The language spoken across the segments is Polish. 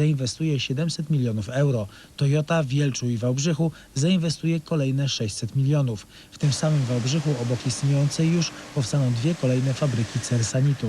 zainwestuje 700 milionów euro. Toyota w Wielczu i Wałbrzychu zainwestuje kolejne 600 milionów. W tym samym Wałbrzychu obok istniejącej już powstaną dwie kolejne fabryki Cersanitu.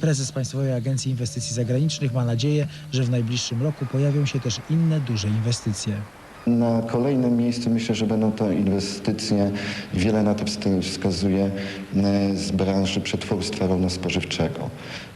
Prezes Państwowej Agencji Inwestycji Zagranicznych ma nadzieję, że w najbliższym roku pojawią się też inne duże inwestycje. Na kolejnym miejscu myślę, że będą to inwestycje, wiele na to wskazuje, e, z branży przetwórstwa rolno-spożywczego.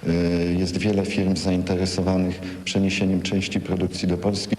E, Jest wiele firm zainteresowanych przeniesieniem części produkcji do Polski.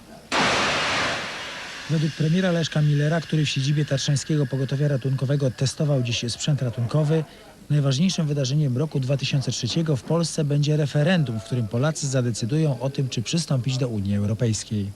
Według premiera Leszka Millera, który w siedzibie Tatrzańskiego Pogotowia Ratunkowego testował dziś sprzęt ratunkowy, najważniejszym wydarzeniem roku 2003 w Polsce będzie referendum, w którym Polacy zadecydują o tym, czy przystąpić do Unii Europejskiej.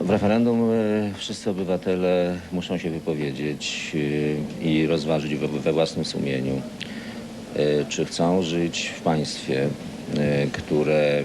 W referendum e, wszyscy obywatele muszą się wypowiedzieć e, i rozważyć we, własnym sumieniu, e, czy chcą żyć w państwie, które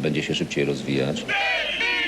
będzie się szybciej rozwijać,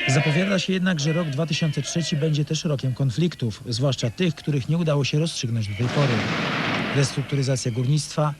Zapowiada się jednak, że rok 2003 będzie też rokiem konfliktów, zwłaszcza tych, których nie udało się rozstrzygnąć do tej pory. Restrukturyzacja górnictwa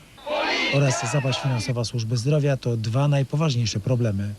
oraz zapaść finansowa służby zdrowia to dwa najpoważniejsze problemy.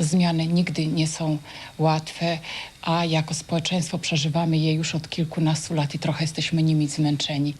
Zmiany nigdy nie są łatwe, a jako społeczeństwo przeżywamy je już od kilkunastu lat i trochę jesteśmy nimi zmęczeni.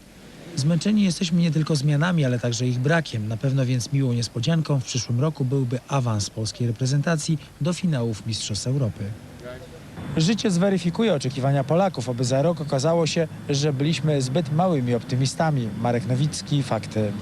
Zmęczeni jesteśmy nie tylko zmianami, ale także ich brakiem. Na pewno więc miłą niespodzianką w przyszłym roku byłby awans polskiej reprezentacji do finałów Mistrzostw Europy. Życie zweryfikuje oczekiwania Polaków, aby za rok okazało się, że byliśmy zbyt małymi optymistami. Marek Nowicki, fakty.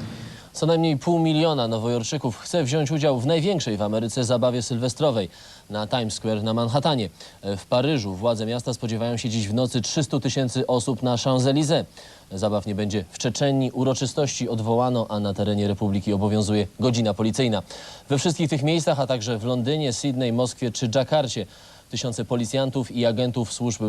Co najmniej pół miliona nowojorczyków chce wziąć udział w największej w Ameryce zabawie sylwestrowej na Times Square na Manhattanie. W Paryżu władze miasta spodziewają się dziś w nocy 300 tysięcy osób na Champs-Élysées. Zabaw nie będzie w Czeczenii, uroczystości odwołano, a na terenie Republiki obowiązuje godzina policyjna. We wszystkich tych miejscach, a także w Londynie, Sydney, Moskwie czy Dżakarcie Tysiące policjantów i agentów służb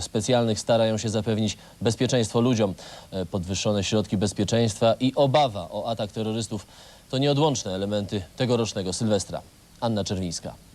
specjalnych starają się zapewnić bezpieczeństwo ludziom. E, Podwyższone środki bezpieczeństwa i obawa o atak terrorystów to nieodłączne elementy tegorocznego Sylwestra. Anna Czerwińska.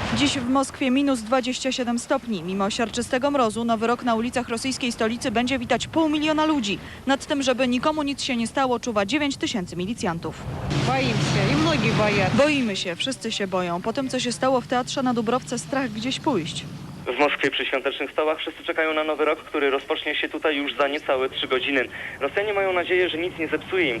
Dziś w Moskwie minus 27 stopni. Mimo siarczystego mrozu nowy rok na ulicach rosyjskiej stolicy będzie witać pół miliona ludzi. Nad tym, żeby nikomu nic się nie stało, czuwa 9 tysięcy milicjantów. Boimy się i mnogi boją. Boimy się, wszyscy się boją. Po tym, co się stało w teatrze na Dubrowce, strach gdzieś pójść. W Moskwie przy świątecznych stołach wszyscy czekają na nowy rok, który rozpocznie się tutaj już za niecałe trzy godziny. Rosjanie mają nadzieję, że nic nie zepsuje im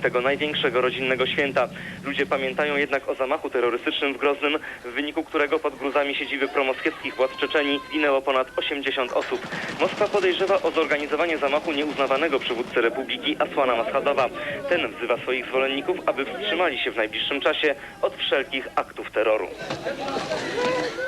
tego największego rodzinnego święta. Ludzie pamiętają jednak o zamachu terrorystycznym w Groznym, w wyniku którego pod gruzami siedziby promoskieckich władz Czeczeni zginęło ponad 80 osób. Moskwa podejrzewa o zorganizowanie zamachu nieuznawanego przywódcy republiki Asłana Maschadowa. Ten wzywa swoich zwolenników, aby wstrzymali się w najbliższym czasie od wszelkich aktów terroru.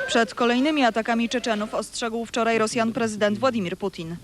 Przed kolejnymi atakami Czeczenów ostrzegł wczoraj Rosjan prezydent Władimir Putin.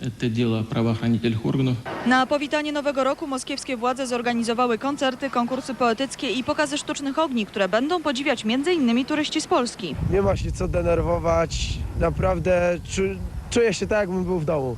Na powitanie nowego roku moskiewskie władze zorganizowały koncerty, konkursy poetyckie i pokazy sztucznych ogni, które będą podziwiać m.in. turyści z Polski. Nie ma się co denerwować, naprawdę czu czuję się tak, jakbym był w domu.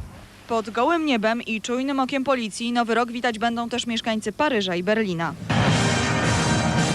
Pod gołym niebem i czujnym okiem policji nowy rok witać będą też mieszkańcy Paryża i Berlina.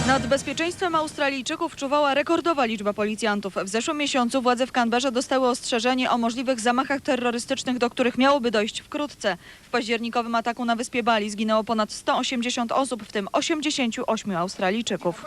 Nad bezpieczeństwem Australijczyków czuwała rekordowa liczba policjantów. W zeszłym miesiącu władze w Canberrze dostały ostrzeżenie o możliwych zamachach terrorystycznych, do których miałoby dojść wkrótce. W październikowym ataku na wyspie Bali zginęło ponad 180 osób, w tym 88 Australijczyków.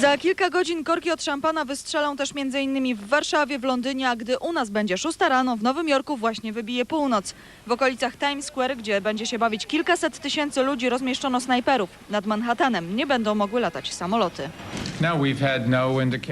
Za kilka godzin korki od szampana wystrzelą też m.in. w Warszawie, w Londynie, a gdy u nas będzie 6 rano, w Nowym Jorku właśnie wybije północ. W okolicach Times Square, gdzie będzie się bawić kilkaset tysięcy ludzi, rozmieszczono snajperów. Nad Manhattanem nie będą mogły latać samoloty.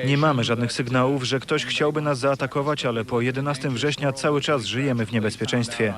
Nie mamy żadnych sygnałów, że ktoś chciałby nas zaatakować, ale po 11 września cały czas żyjemy w niebezpieczeństwie.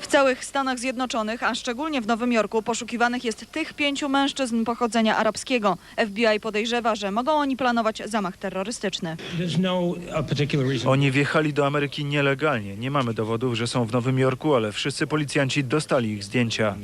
W całych Stanach Zjednoczonych, a szczególnie w Nowym Jorku, poszukiwanych jest tych pięciu mężczyzn pochodzenia arabskiego. FBI podejrzewa, że mogą oni planować zamach terrorystyczny. Oni wjechali do Ameryki nielegalnie. Nie mamy dowodów, że są w Nowym Jorku, ale wszyscy policjanci dostali ich zdjęcia.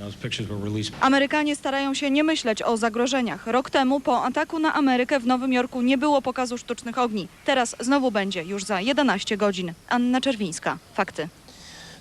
Amerykanie starają się nie myśleć o zagrożeniach. Rok temu po ataku na Amerykę w Nowym Jorku nie było pokazu sztucznych ogni. Teraz znowu będzie, już za 11 godzin. Anna Czerwińska. Fakty.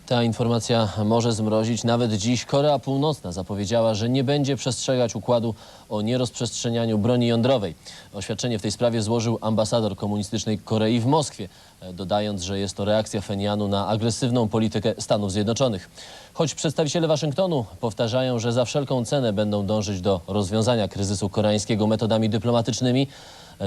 Ta informacja może zmrozić. Nawet dziś Korea Północna zapowiedziała, że nie będzie przestrzegać układu o nierozprzestrzenianiu broni jądrowej. Oświadczenie w tej sprawie złożył ambasador komunistycznej Korei w Moskwie, dodając, że jest to reakcja Fenianu na agresywną politykę Stanów Zjednoczonych. Choć przedstawiciele Waszyngtonu powtarzają, że za wszelką cenę będą dążyć do rozwiązania kryzysu koreańskiego metodami dyplomatycznymi,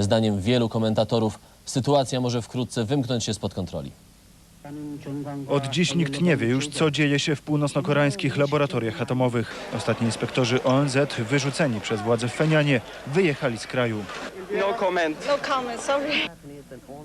zdaniem wielu komentatorów sytuacja może wkrótce wymknąć się spod kontroli. Od dziś nikt nie wie już, co dzieje się w północno-koreańskich laboratoriach atomowych. Ostatni inspektorzy ONZ, wyrzuceni przez władze w Fenianie, wyjechali z kraju. No comment.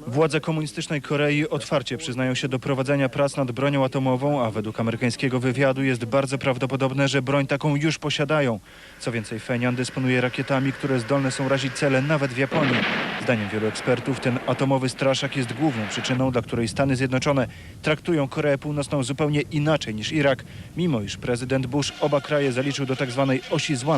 Władze komunistycznej Korei otwarcie przyznają się do prowadzenia prac nad bronią atomową, a według amerykańskiego wywiadu jest bardzo prawdopodobne, że broń taką już posiadają. Co więcej, Fenian dysponuje rakietami, które zdolne są razić cele nawet w Japonii. Zdaniem wielu ekspertów ten atomowy straszak jest główną przyczyną, dla której Stany Zjednoczone traktują Koreę Północną zupełnie inaczej niż Irak, mimo iż prezydent Bush oba kraje zaliczył do tzw. osi zła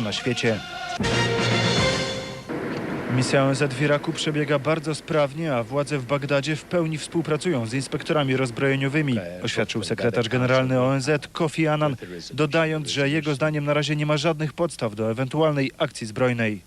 na świecie. Misja ONZ w Iraku przebiega bardzo sprawnie, a władze w Bagdadzie w pełni współpracują z inspektorami rozbrojeniowymi, oświadczył sekretarz generalny ONZ Kofi Annan, dodając, że jego zdaniem na razie nie ma żadnych podstaw do ewentualnej akcji zbrojnej.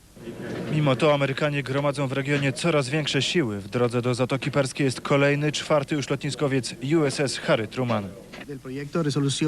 Mimo to Amerykanie gromadzą w regionie coraz większe siły. W drodze do Zatoki Perskiej jest kolejny, czwarty już lotniskowiec USS Harry Truman.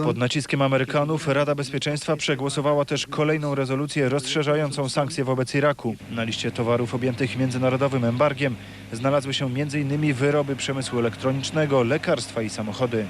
Pod naciskiem Amerykanów Rada Bezpieczeństwa przegłosowała też kolejną rezolucję rozszerzającą sankcje wobec Iraku. Na liście towarów objętych międzynarodowym embargiem znalazły się m.in. wyroby przemysłu elektronicznego, lekarstwa i samochody.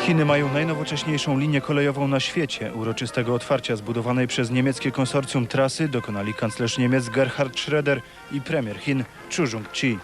Chiny mają najnowocześniejszą linię kolejową na świecie. Uroczystego otwarcia zbudowanej przez niemieckie konsorcjum trasy dokonali kanclerz Niemiec Gerhard Schröder i premier Chin Xu Jungqi.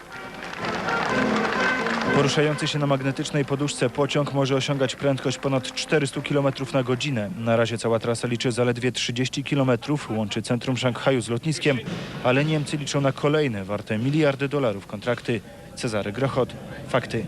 Poruszający się na magnetycznej poduszce pociąg może osiągać prędkość ponad 400 km na godzinę. Na razie cała trasa liczy zaledwie 30 km, łączy centrum Szanghaju z lotniskiem, ale Niemcy liczą na kolejne, warte miliardy dolarów kontrakty. Cezary Grochot, Fakty.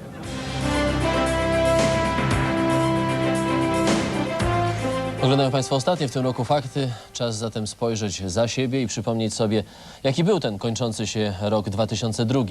Oglądają Państwo ostatnie w tym roku fakty. Czas zatem spojrzeć za siebie i przypomnieć sobie, jaki był ten kończący się rok 2002.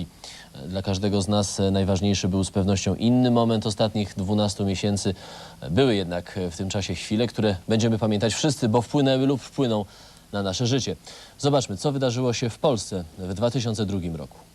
Dla każdego z nas najważniejszy był z pewnością inny moment ostatnich 12 miesięcy. Były jednak w tym czasie chwile, które będziemy pamiętać wszyscy, bo wpłynęły lub wpłyną na nasze życie. Zobaczmy, co wydarzyło się w Polsce w 2002 roku.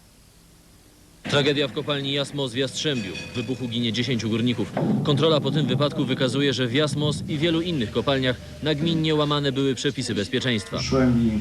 Tragedia w kopalni Jasmos w Jastrzębiu. W wybuchu ginie 10 górników. Kontrola po tym wypadku wykazuje, że w Jasmos i wielu innych kopalniach nagminnie łamane były przepisy bezpieczeństwa. Szłem i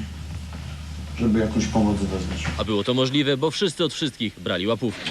żeby jakąś pomoc wezwać. A było to możliwe, bo wszyscy od wszystkich brali łapówki.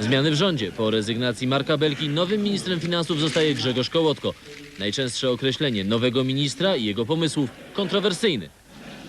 Zmiany w rządzie. Po rezygnacji Marka Belki nowym ministrem finansów zostaje Grzegorz Kołotko. Najczęstsze określenie nowego ministra i jego pomysłów kontrowersyjny.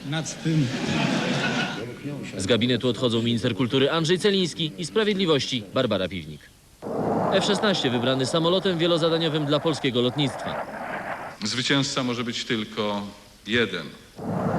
Nad tym Z gabinetu odchodzą minister kultury Andrzej Celiński i sprawiedliwości Barbara Piwnik. F-16 wybrany samolotem wielozadaniowym dla polskiego lotnictwa. Zwycięzca może być tylko jeden.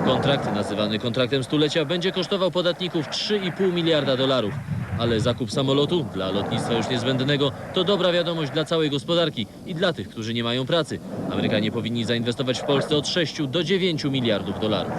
Kontrakt, nazywany kontraktem stulecia, będzie kosztował podatników 3,5 miliarda dolarów. Ale zakup samolotu dla lotnictwa już niezbędnego to dobra wiadomość dla całej gospodarki i dla tych, którzy nie mają pracy. Amerykanie powinni zainwestować w Polsce od 6 do 9 miliardów dolarów.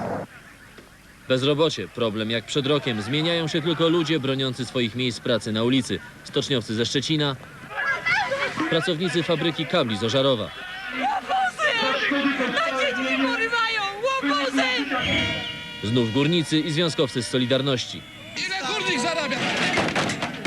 Bezrobocie, problem jak przed rokiem. Zmieniają się tylko ludzie broniący swoich miejsc pracy na ulicy. Stoczniowcy ze Szczecina, pracownicy fabryki kabli z Ożarowa. Znów górnicy i związkowcy z Solidarności. ile górnik zarabia?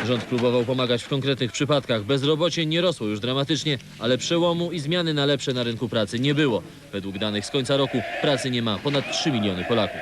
Rząd próbował pomagać w konkretnych przypadkach. Bezrobocie nie rosło już dramatycznie, ale przełomu i zmiany na lepsze na rynku pracy nie było. Według danych z końca roku pracy nie ma ponad 3 miliony Polaków.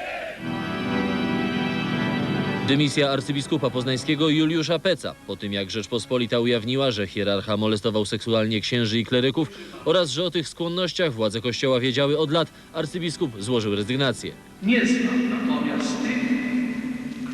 Dymisja arcybiskupa poznańskiego Juliusza Peca po tym jak Rzeczpospolita ujawniła, że hierarcha molestował seksualnie księży i kleryków oraz że o tych skłonnościach władze kościoła wiedziały od lat, arcybiskup złożył rezygnację. Nie znam natomiast tych,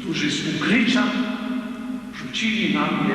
którzy z ukrycia rzucili na mnie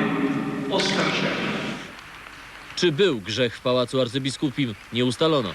oskarżenia. Czy był grzech w pałacu arcybiskupim? Nie ustalono.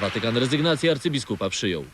Watykan rezygnację arcybiskupa przyjął.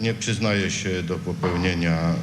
Nie przyznaję się do popełnienia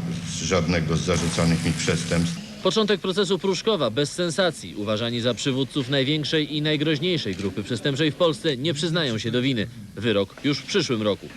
żadnego z zarzucanych mi przestępstw. Początek procesu Pruszkowa bez sensacji. Uważani za przywódców największej i najgroźniejszej grupy przestępczej w Polsce nie przyznają się do winy. Wyrok już w przyszłym roku.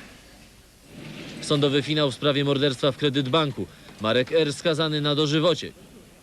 Sądowy finał w sprawie morderstwa w Kredytbanku. Marek R. skazany na dożywocie.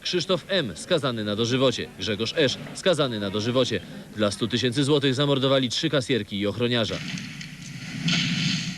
Krzysztof M. skazany na dożywocie. Grzegorz Esz skazany na dożywocie. Dla 100 tysięcy złotych zamordowali trzy kasjerki i ochroniarza.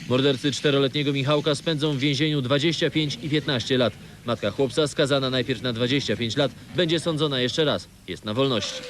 Mordercy czteroletniego Michałka spędzą w więzieniu 25 i 15 lat. Matka chłopca skazana najpierw na 25 lat będzie sądzona jeszcze raz. Jest na wolności.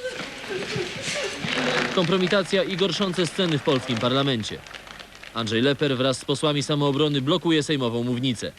Kompromitacja i gorszące sceny w polskim parlamencie. Andrzej Leper wraz z posłami samoobrony blokuje sejmową mównicę.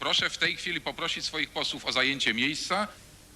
Proszę w tej chwili poprosić swoich posłów o zajęcie miejsca.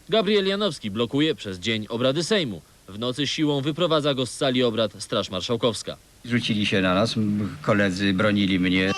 Gabriel Janowski blokuje przez dzień obrady Sejmu. W nocy siłą wyprowadza go z sali obrad Straż Marszałkowska. Rzucili się na nas, koledzy bronili mnie.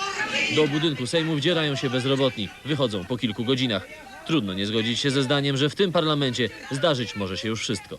Do budynku Sejmu wdzierają się bezrobotni. Wychodzą po kilku godzinach. Trudno nie zgodzić się ze zdaniem, że w tym parlamencie zdarzyć może się już wszystko.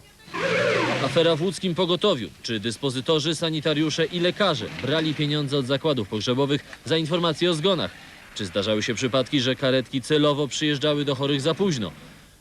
Afera w łódzkim pogotowiu. Czy dyspozytorzy, sanitariusze i lekarze brali pieniądze od zakładów pogrzebowych za informacje o zgonach? Czy zdarzały się przypadki, że karetki celowo przyjeżdżały do chorych za późno?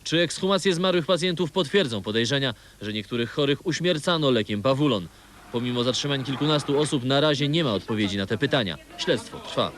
Czy ekshumacje zmarłych pacjentów potwierdzą podejrzenia, że niektórych chorych uśmiercano lekiem Pawulon? Pomimo zatrzymań kilkunastu osób na razie nie ma odpowiedzi na te pytania. Śledztwo trwa.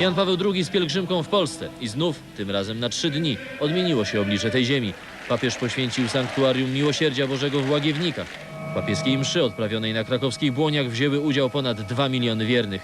Jan Paweł II z pielgrzymką w Polsce i znów, tym razem na trzy dni, odmieniło się oblicze tej ziemi. Papież poświęcił sanktuarium Miłosierdzia Bożego w Łagiewnikach. W papieskiej mszy odprawionej na krakowskich Błoniach wzięły udział ponad 2 miliony wiernych.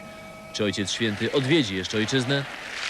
Czy Ojciec Święty odwiedzi jeszcze ojczyznę?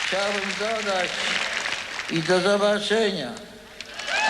Chciałbym dodać i do zobaczenia,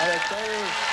ale to już...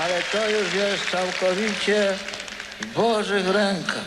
Ale to już jest całkowicie w Bożych rękach.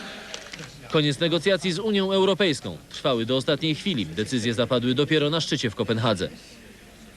Koniec negocjacji z Unią Europejską. Trwały do ostatniej chwili. Decyzje zapadły dopiero na szczycie w Kopenhadze.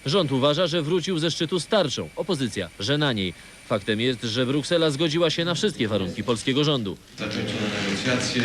Rząd uważa, że wrócił ze szczytu z tarczą. Opozycja, że na niej. Faktem jest, że Bruksela zgodziła się na wszystkie warunki polskiego rządu. Zakończono negocjacje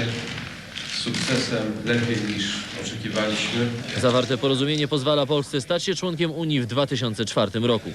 z sukcesem lepiej niż oczekiwaliśmy. Zawarte porozumienie pozwala Polsce stać się członkiem Unii w 2004 roku.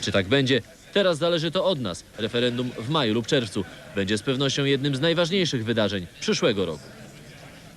Czy tak będzie? Teraz zależy to od nas. Referendum w maju lub czerwcu będzie z pewnością jednym z najważniejszych wydarzeń przyszłego roku.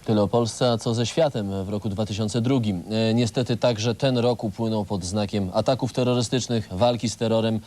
Tyle o Polsce, a co ze światem w roku 2002? E, niestety także ten rok upłynął pod znakiem ataków terrorystycznych, walki z terrorem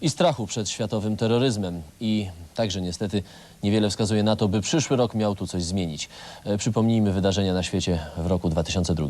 i strachu przed światowym terroryzmem. I także niestety niewiele wskazuje na to, by przyszły rok miał tu coś zmienić. E, przypomnijmy wydarzenia na świecie w roku 2002.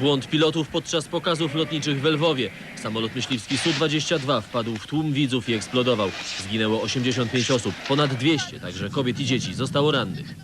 Błąd pilotów podczas pokazów lotniczych w Lwowie. Samolot myśliwski Su-22 wpadł w tłum widzów i eksplodował. Zginęło 85 osób, ponad 200, także kobiet i dzieci, zostało rannych.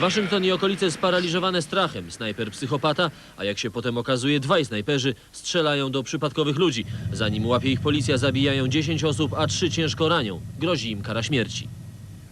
Waszyngton i okolice sparaliżowane strachem. Snajper psychopata, a jak się potem okazuje, dwaj snajperzy strzelają do przypadkowych ludzi. Zanim łapie ich policja, zabijają 10 osób, a 3 ciężko ranią. Grozi im kara śmierci.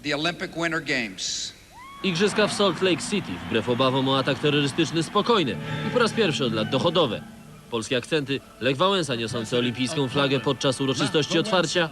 The Olympic Winter Games. Igrzyska w Salt Lake City, wbrew obawom o atak terrorystyczny, spokojne i po raz pierwszy od lat dochodowe. Polskie akcenty, Lech Wałęsa niosący olimpijską flagę podczas uroczystości otwarcia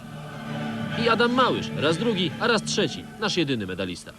i Adam Małysz, raz drugi, a raz trzeci, nasz jedyny medalista.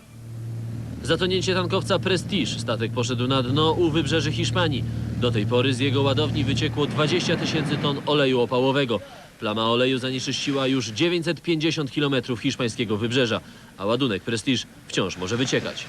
Zatonięcie tankowca Prestige. Statek poszedł na dno u wybrzeży Hiszpanii. Do tej pory z jego ładowni wyciekło 20 tysięcy ton oleju opałowego. Plama oleju zanieczyściła już 950 kilometrów hiszpańskiego wybrzeża, a ładunek Prestige wciąż może wyciekać.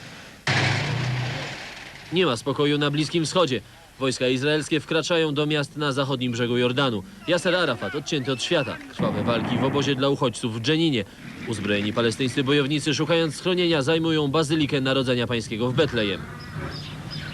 Nie ma spokoju na Bliskim Wschodzie. Wojska izraelskie wkraczają do miast na zachodnim brzegu Jordanu. Yasser Arafat odcięty od świata. Krwawe walki w obozie dla uchodźców w Dżeninie. Uzbrojeni palestyńscy bojownicy szukając schronienia zajmują Bazylikę Narodzenia Pańskiego w Betlejem.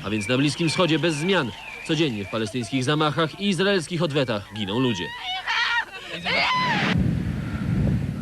A więc na Bliskim Wschodzie bez zmian. Codziennie w palestyńskich zamachach i izraelskich odwetach giną ludzie.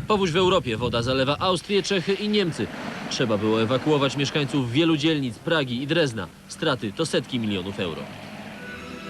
Powódź w Europie. Woda zalewa Austrię, Czechy i Niemcy. Trzeba było ewakuować mieszkańców wielu dzielnic Pragi i Drezna. Straty to setki milionów euro.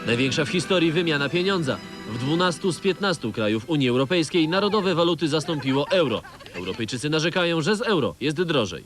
Największa w historii wymiana pieniądza. W 12 z 15 krajów Unii Europejskiej narodowe waluty zastąpiło euro. Europejczycy narzekają, że z euro jest drożej.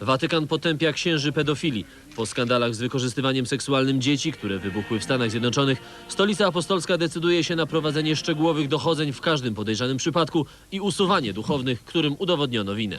Watykan potępia księży pedofili. Po skandalach z wykorzystywaniem seksualnym dzieci, które wybuchły w Stanach Zjednoczonych, stolica apostolska decyduje się na prowadzenie szczegółowych dochodzeń w każdym podejrzanym przypadku i usuwanie duchownych, którym udowodniono winę.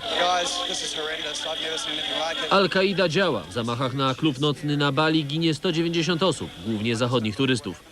Al-Kaida działa. W zamachach na klub nocny na Bali ginie 190 osób, głównie zachodnich turystów.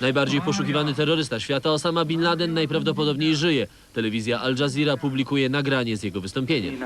Najbardziej poszukiwany terrorysta świata Osama Bin Laden najprawdopodobniej żyje. Telewizja Al Jazeera publikuje nagranie z jego wystąpieniem.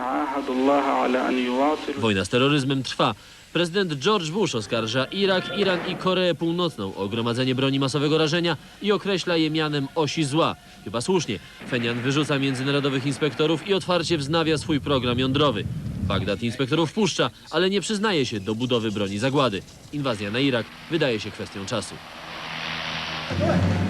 Wojna z terroryzmem trwa. Prezydent George Bush oskarża Irak, Iran i Koreę Północną o gromadzenie broni masowego rażenia i określa je mianem osi zła. Chyba słusznie. Fenian wyrzuca międzynarodowych inspektorów i otwarcie wznawia swój program jądrowy. Bagdad inspektorów puszcza, ale nie przyznaje się do budowy broni zagłady. Inwazja na Irak wydaje się kwestią czasu.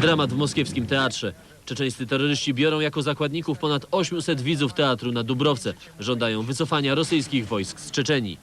Dramat w moskiewskim teatrze. Czeczeńscy terroryści biorą jako zakładników ponad 800 widzów teatru na Dubrowce. Żądają wycofania rosyjskich wojsk z Czeczenii.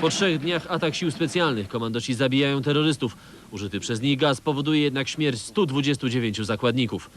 Po trzech dniach atak sił specjalnych komandosi zabijają terrorystów. Użyty przez nich gaz powoduje jednak śmierć 129 zakładników.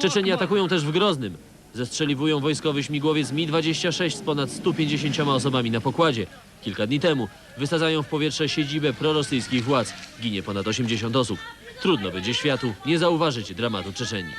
Czeczeni atakują też w Groznym. Zestrzeliwują wojskowy śmigłowiec Mi-26 z ponad 150 osobami na pokładzie. Kilka dni temu wysadzają w powietrze siedzibę prorosyjskich władz. Ginie ponad 80 osób. Trudno będzie światu nie zauważyć dramatu Czeczenii.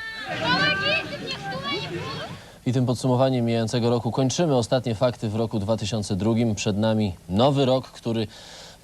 I tym podsumowaniem mijającego roku kończymy ostatnie fakty w roku 2002. Przed nami nowy rok, który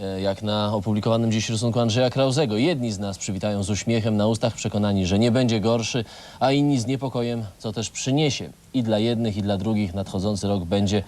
e, jak na opublikowanym dziś rysunku Andrzeja Krauzego. Jedni z nas przywitają z uśmiechem na ustach, przekonani, że nie będzie gorszy, a inni z niepokojem, co też przyniesie. I dla jednych, i dla drugich nadchodzący rok będzie,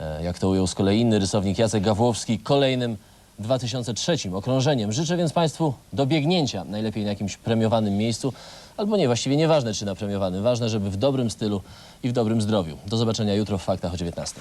e, jak to ujął z kolei inny rysownik Jacek Gawłowski, kolejnym 2003 okrążeniem. Życzę więc Państwu dobiegnięcia, najlepiej na jakimś premiowanym miejscu, albo nie, właściwie nieważne czy na premiowanym. Ważne, żeby w dobrym stylu i w dobrym zdrowiu. Do zobaczenia jutro w Faktach o 19.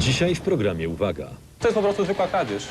Dzisiaj w programie Uwaga. To jest po prostu zwykła kradzież.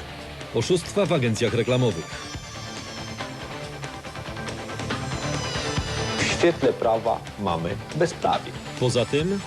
Oszustwa w agencjach reklamowych. W świetle prawa mamy bezprawie. Poza tym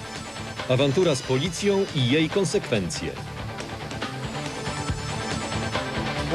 awantura z policją i jej konsekwencje.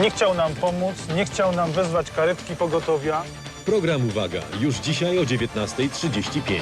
Nie chciał nam pomóc, nie chciał nam wezwać karetki pogotowia. Program Uwaga już dzisiaj o 19.35.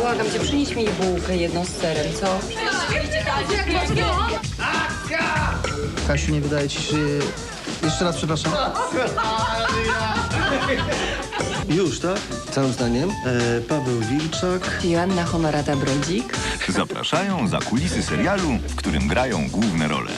Błagam cię, przynieś mi bułkę jedną z serem, co? Kasiu, nie wydaje ci się... Jeszcze raz przepraszam. Już, tak? Całym zdaniem. E, Paweł Wilczak. Joanna Honorata-Brodzik. Zapraszają za kulisy serialu, w którym grają główne role.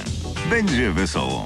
Będzie wesoło.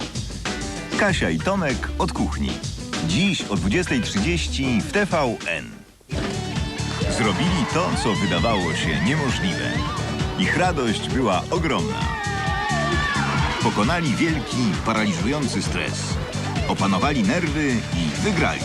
Kasia i Tomek od kuchni. Dziś o 20.30 w TVN. Zrobili to, co wydawało się niemożliwe. Ich radość była ogromna. Pokonali wielki, paraliżujący stres. Opanowali nerwy i wygrali.